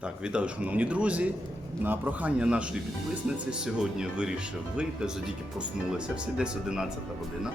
Так, вітаю, шановні друзі. На прохання нашої підписниці сьогодні вирішив вийти. Вже проснулися, всі десь 11 година.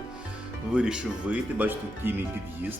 Вирішив вийти. Бачите, тут мій під'їзд.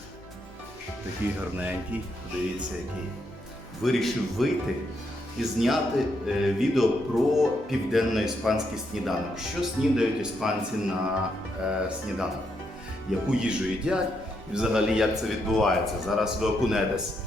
Такий гарненький. Дивіться, який. Вирішив вийти і зняти е, відео про південно-іспанський сніданок. Що снідають іспанці на е, сніданок? Яку їжу їдять і взагалі як це відбувається. Зараз ви окунетесь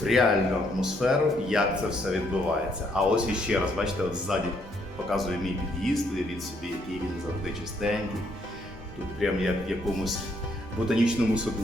в реальну атмосферу, як це все відбувається. А ось іще раз, бачите, от ззаді показує мій під'їзд, уявіть собі, який він завжди чистенький. Тут прям як в якомусь ботанічному саду.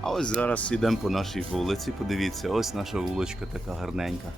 А ось зараз йдемо по нашій вулиці. Подивіться, ось наша вуличка така гарненька.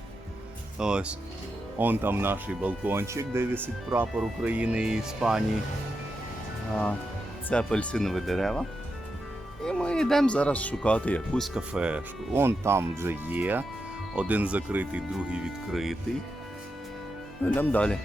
Ось. Он там наш балкончик, де висить прапор України і Іспанії. Це апельсинові дерева. І ми йдемо зараз шукати якусь кафешку. Вон там вже є. Один закритий, другий відкритий. Йдемо далі.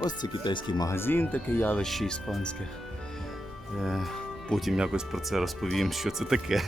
Ось це китайський магазин, таке явище іспанське. Е, Потім якось про це розповім, що це таке.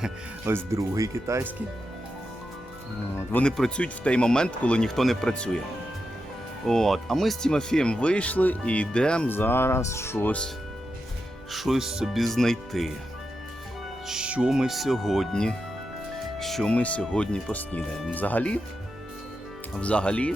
Ось другий китайський. Вони працюють в той момент, коли ніхто не працює. От. А ми з Тімофієм вийшли і йдемо зараз щось, щось собі знайти. Що ми сьогодні? Що ми сьогодні поснідаємо? Взагалі, взагалі,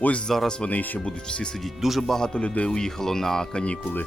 ось зараз вони ще будуть всі сидіти. Дуже багато людей уїхало на канікули.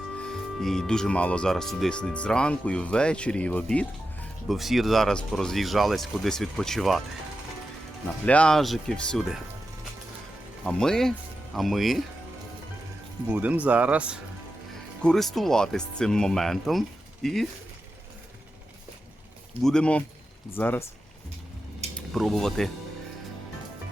І дуже мало зараз людей сидить зранку, і ввечері, і в обід, бо всі зараз пороз'їжджались кудись відпочивати. На пляжики, всюди. А ми, а ми будемо зараз користуватись цим моментом і будемо зараз пробувати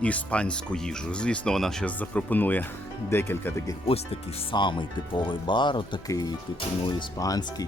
іспанську їжу. Звісно, вона ще запропонує декілька таких. Ось такий самий типовий бар, отакий, типу, ну, іспанський.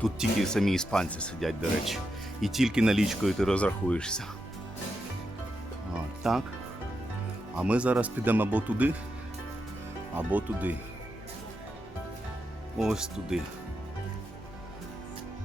Тут тільки самі іспанці сидять, до речі. І тільки налічкою ти розрахуєшся. От, так. А ми зараз підемо або туди, або туди. Ось туди.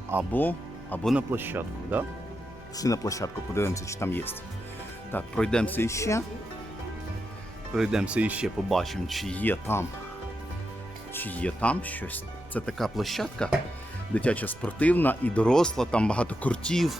Або, або на площадку, да? Всі на площадку подивимося, чи там є. Так, пройдемося іще. Пройдемося іще, побачимо, чи є там. Чи є там щось. Це така площадка, дитяча спортивна і доросла, там багато куртів,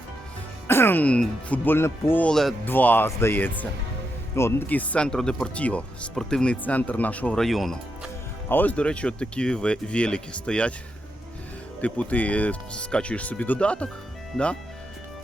футбольне поле, два, здається. О, ну, такий центр депортіво, спортивний центр нашого району. А ось, до речі, от такі ве- велики стоять. Типу, ти е, скачуєш собі додаток, да?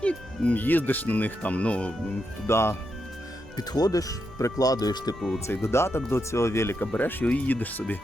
і їздиш на них там, ну, туди підходиш, прикладуєш типу, цей додаток до цього велика, береш його і їдеш собі.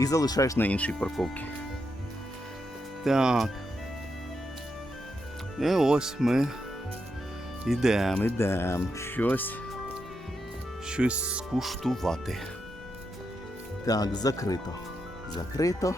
І залишаєш на іншій парковці. Так. І ось ми йдемо, йдемо. Щось. Щось скуштувати. Так, закрито. Закрито.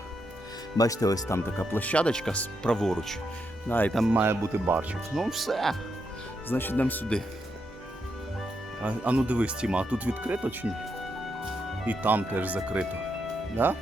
Бачите, ось там така площадочка праворуч. Да, і там має бути барчик. Ну все. Значить, йдемо сюди. А, а ну дивись, Тіма, а тут відкрито чи ні? І там теж закрито. Да?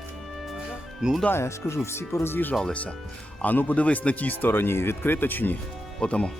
Ну да, я скажу, всі пороз'їжджалися. А ну подивись на тій стороні, відкрито чи ні? Отамо.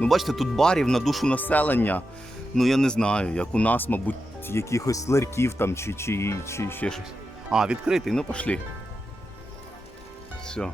Ну, бачите, тут барів на душу населення. Ну я не знаю, як у нас, мабуть, якихось ларьків там чи, чи, чи ще щось. А, відкритий, ну пошли. Все.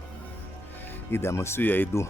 Ідемо, все, я йду.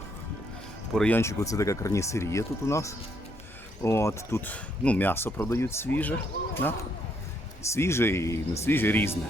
По райончику це така карнісерія тут у нас. От тут ну, м'ясо продають свіже. Да? Свіже і не свіже різне.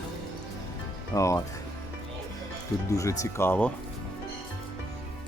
От. Тут дуже цікаво.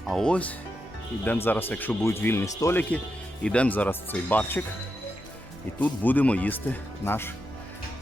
А ось йдемо зараз, якщо будуть вільні столики, йдемо зараз в цей барчик. І тут будемо їсти наш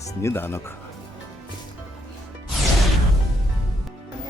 сніданок.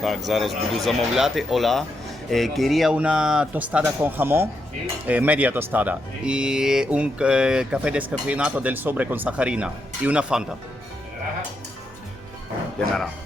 Так, зараз буду замовляти. Ола. Eh, quería una tostada con jamón, eh, media tostada, y un eh, café descafeinado del sobre con sajarina, y una Fanta. Генера.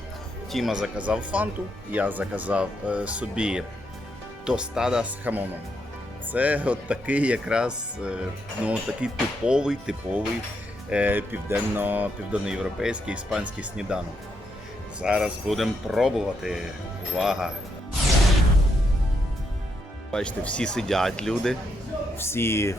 Тіма заказав фанту, я заказав е, собі тостада з хамоном. Це от такий якраз е, ну, такий типовий, типовий е, південно, південноєвропейський іспанський сніданок. Зараз будемо пробувати. Увага! Бачите, всі сидять люди, всі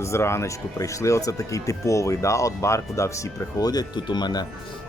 зраночку прийшли. Оце такий типовий да, от бар, куди всі приходять. Тут у мене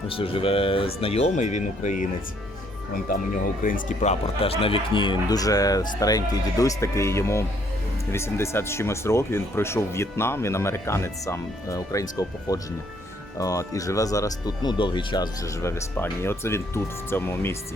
ось живе знайомий, він українець. Вон там у нього український прапор теж на вікні. Дуже старенький дідусь, такий йому 80 з чимось років. Він пройшов В'єтнам, він американець сам е, українського походження. От, і живе зараз тут, ну довгий час вже живе в Іспанії. І оце він тут, в цьому місті,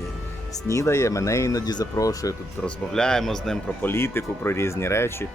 снідає, мене іноді запрошує. Тут розмовляємо з ним про політику, про різні речі.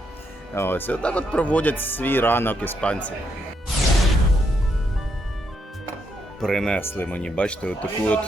Ось, отак от проводять свій ранок іспанці. Принесли мені, бачите, отаку от,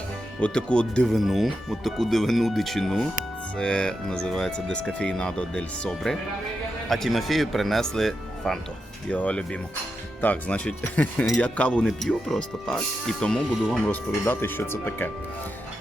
отаку от дивину, отаку дивину дичину. Це називається Дескафейнадо дель Собре. А Тімофію принесли фанту, його любиму. Так, значить, я каву не п'ю просто так, і тому буду вам розповідати, що це таке.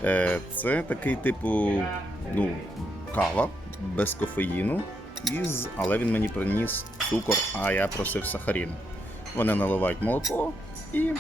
Е, Це такий типу, ну, кава без кофеїну, із, але він мені приніс цукор, а я просив сахарін. Вони наливають молоко і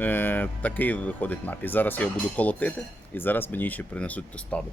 е, такий виходить напій. Зараз я його буду колотити, і зараз мені ще принесуть тостаду.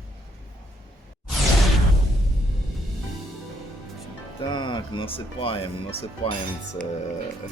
Так, насипаємо, насипаємо це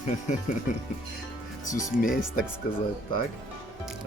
цю смесь, так сказати, так.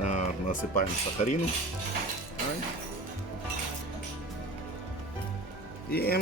А, насипаємо сахарину. Так. І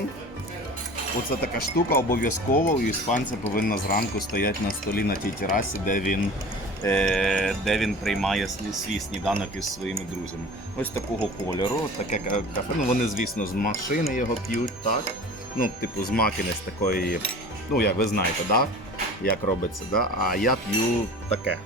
оце така штука обов'язково у іспанця повинна зранку стояти на столі на тій терасі, де він, е, де він приймає свій сніданок із своїми друзями. Ось такого кольору, таке кафе. Ну вони, звісно, з машини його п'ють, так? Ну, типу, з макіни з такої, ну як ви знаєте, да? як робиться, да? а я п'ю таке.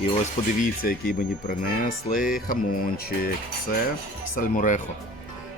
І ось подивіться, який мені принесли хамончик. Це сальморехо.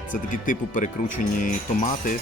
Це такі типу перекручені томати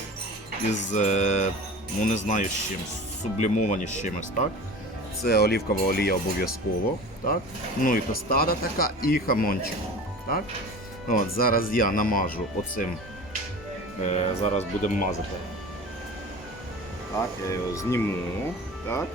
із, е, ну не знаю з чим, сублімовані з чимось, так? Це олівкова олія обов'язково, так? Ну і тостада така, і хамончик. Так? От, зараз я намажу оцим. Е, зараз будемо мазати. Так, я його зніму. Так.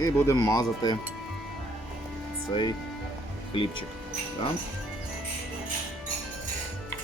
І будемо мазати цей хлібчик. Так?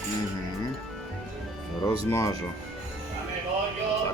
Угу. Розмажу.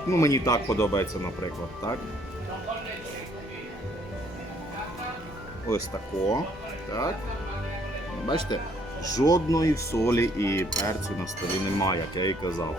Ну мені так подобається, наприклад, так? Ось тако. Так. Бачите, жодної солі і перцю на столі немає, як я і казав.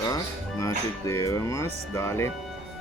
Так, значить, дивимось. Далі.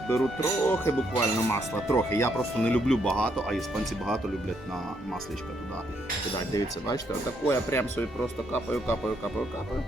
Беру трохи буквально масла, трохи. Я просто не люблю багато, а іспанці багато люблять на масличка туди кидати. Дивіться, бачите, отако я прям собі просто капаю, капаю, капаю, капаю.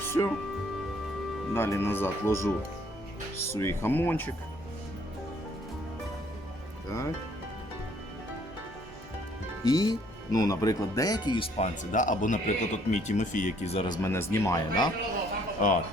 Все. Далі назад ложу свій хамончик. Так. І, ну, наприклад, деякі іспанці, да, або, наприклад, от мій Тімофій, який зараз мене знімає, да, от,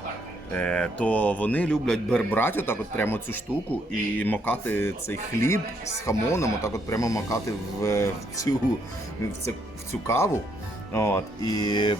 е, то вони люблять бер- брати отак от прямо цю штуку і макати цей хліб з хамоном, отак от прямо макати в, в, цю, в, це, в цю каву. От, і,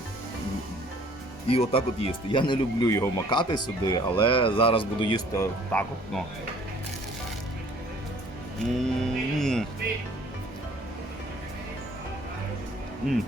і отак от їсти. Я не люблю його макати сюди, але зараз буду їсти так от. Ну. М. М.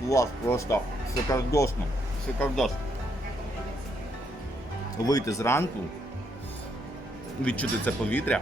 Клас, просто шикардосно. Шикардос. Вийти зранку, відчути це повітря.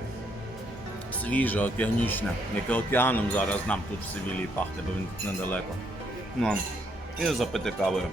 Свіже, океанічне, яке океаном зараз нам тут в Севілії пахне, бо він тут недалеко. Ну, і запити кавою.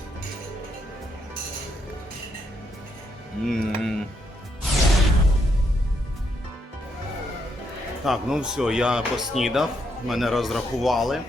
Так, ну все, я поснідав, мене розрахували.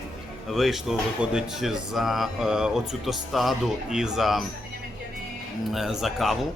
Вийшло, виходить, за е, оцю тостаду і за, е, за каву,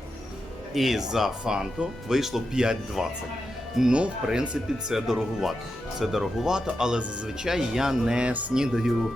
і за фанту вийшло 5,20. Ну, в принципі, це дороговато. Це дороговато, але зазвичай я не снідаю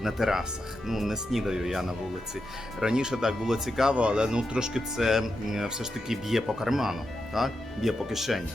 на терасах. Ну, не снідаю я на вулиці. Раніше так було цікаво, але ну трошки це все ж таки б'є по карману, так? Б'є по кишені.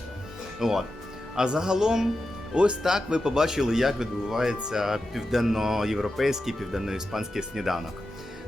От. А загалом, ось так ви побачили, як відбувається південноєвропейський, південноіспанський сніданок.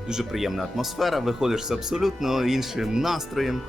Дуже приємна атмосфера, виходиш з абсолютно іншим настроєм,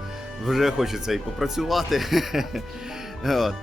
вже хочеться і попрацювати. От.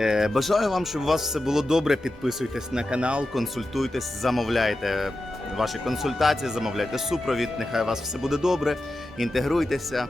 Е, Бажаю вам, щоб у вас все було добре. Підписуйтесь на канал, консультуйтесь, замовляйте ваші консультації, замовляйте супровід. Нехай у вас все буде добре. Інтегруйтеся.